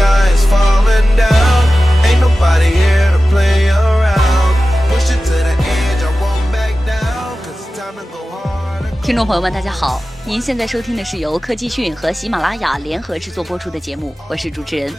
sky's falling down. Ain't nobody here to play around. Push it to the edge, I won't back down. Cause it's time to go hard. 听众朋友们，大家好，您现在收听的是由科技讯和喜马拉雅联合制作播出的节目，我是主持人。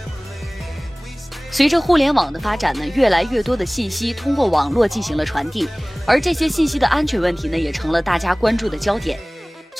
随着互联网的发展呢，越来越多的信息通过网络进行了传递，而这些信息的安全问题呢，也成了大家关注的焦点。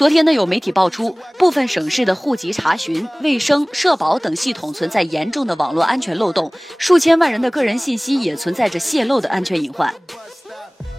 昨天呢，有媒体爆出，部分省市的户籍查询、卫生、社保等系统存在严重的网络安全漏洞，数千万人的个人信息也存在着泄露的安全隐患。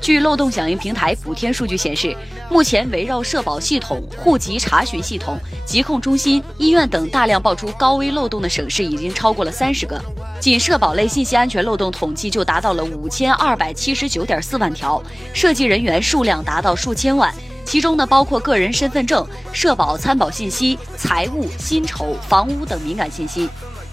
据漏洞响应平台补天数据显示，目前围绕社保系统、户籍查询系统、疾控中心、医院等大量爆出高危漏洞的省市已经超过了三十个，仅社保类信息安全漏洞统计就达到了五千二百七十九点四万条，涉及人员数量达到数千万。其中呢，包括个人身份证、社保参保信息、财务、薪酬、房屋等敏感信息。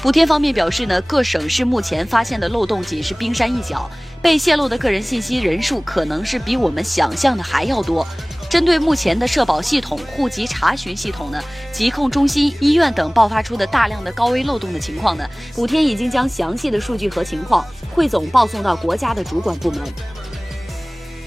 补贴方面表示呢，各省市目前发现的漏洞仅是冰山一角，被泄露的个人信息人数可能是比我们想象的还要多。针对目前的社保系统、户籍查询系统呢、疾控中心、医院等爆发出的大量的高危漏洞的情况呢，补贴已经将详细的数据和情况汇总报送到国家的主管部门。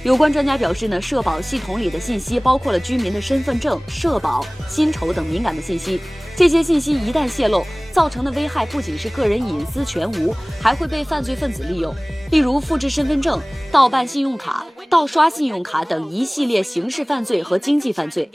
有关专家表示呢，社保系统里的信息包括了居民的身份证、社保、薪酬等敏感的信息。这些信息一旦泄露，造成的危害不仅是个人隐私全无，还会被犯罪分子利用，例如复制身份证、盗办信用卡、盗刷信用卡等一系列刑事犯罪和经济犯罪。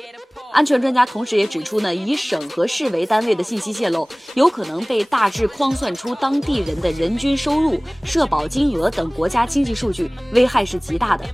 安全专家同时也指出呢，以省和市为单位的信息泄露，有可能被大致框算出当地人的人均收入、社保金额等国家经济数据，危害是极大的。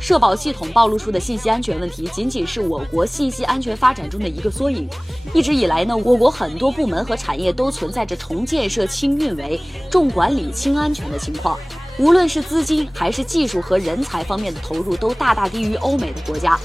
社保系统暴露出的信息安全问题，仅仅是我国信息安全发展中的一个缩影。一直以来呢，我国很多部门和产业都存在着重建设、轻运维、重管理、轻安全的情况。无论是资金还是技术和人才方面的投入，都大大低于欧美的国家。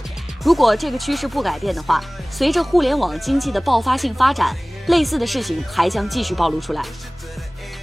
如果这个趋势不改变的话，随着互联网经济的爆发性发展，类似的事情还将继续暴露出来。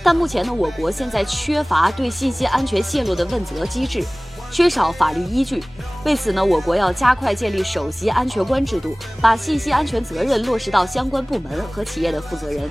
但目前呢，我国现在缺乏对信息安全泄露的问责机制。缺少法律依据，为此呢，我国要加快建立首席安全官制度，把信息安全责任落实到相关部门和企业的负责人。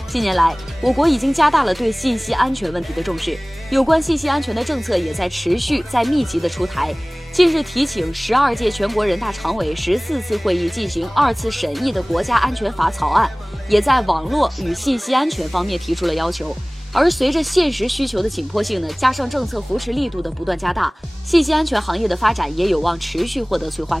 近年来，我国已经加大了对信息安全问题的重视，有关信息安全的政策也在持续、在密集的出台。近日提请十二届全国人大常委十四次会议进行二次审议的国家安全法草案，也在网络与信息安全方面提出了要求。而随着现实需求的紧迫性呢，加上政策扶持力度的不断加大，信息安全行业的发展也有望持续获得催化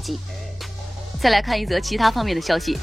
剂。再来看一则其他方面的消息，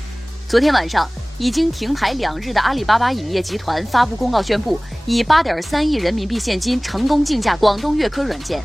昨天晚上已经停牌两日的阿里巴巴影业集团发布公告宣布，以八点三亿人民币现金成功竞价广东悦科软件。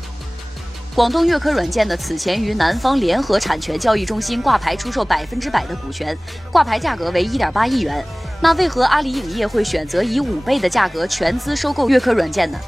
广东悦科软件呢，此前于南方联合产权交易中心挂牌出售百分之百的股权，挂牌价格为一点八亿元。那为何阿里影业会选择以五倍的价格全资收购悦科软件呢？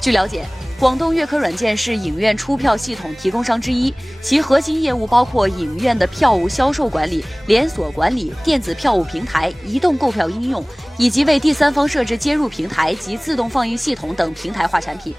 据了解，广东悦科软件是影院出票系统提供商之一，其核心业务包括影院的票务销售管理、连锁管理、电子票务平台、移动购票应用，以及为第三方设置接入平台及自动放映系统等平台化产品。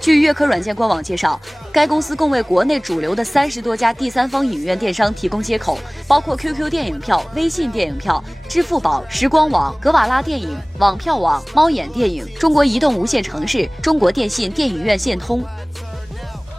据悦科软件官网介绍，该公司共为国内主流的三十多家第三方影院电商提供接口，包括 QQ 电影票、微信电影票、支付宝、时光网、格瓦拉电影、网票网、猫眼电影、中国移动无线城市、中国电信电影院线通。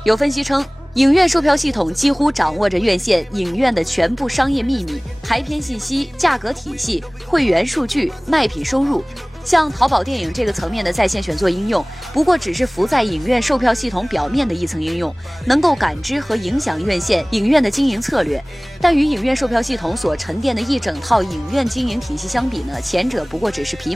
有分析称，影院售票系统几乎掌握着院线、影院的全部商业秘密、排片信息、价格体系、会员数据、卖品收入。像淘宝电影这个层面的在线选座应用，不过只是浮在影院售票系统表面的一层应用，能够感知和影响院线影院的经营策略。但与影院售票系统所沉淀的一整套影院经营体系相比呢，前者不过只是皮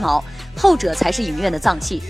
毛，后者才是影院的脏器。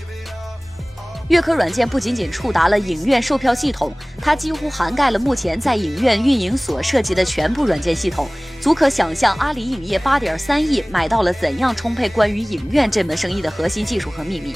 悦科软件不仅仅触达了影院售票系统，它几乎涵盖了目前在影院运营所涉及的全部软件系统，足可想象阿里影业八点三亿买到了怎样充沛关于影院这门生意的核心技术和秘密。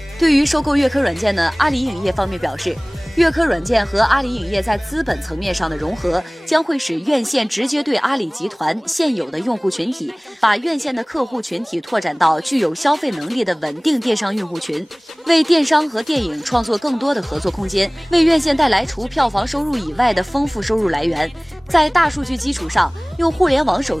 对于收购悦科软件呢，阿里影业方面表示，乐科软件和阿里影业在资本层面上的融合，将会使院线直接对阿里集团现有的用户群体，把院线的客户群体拓展到具有消费能力的稳定电商用户群，为电商和电影创作更多的合作空间，为院线带来除票房收入以外的丰富收入来源。在大数据基础上，用互联网手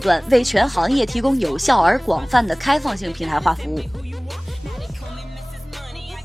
段为全行业提供有效而广泛的开放性平台化服务。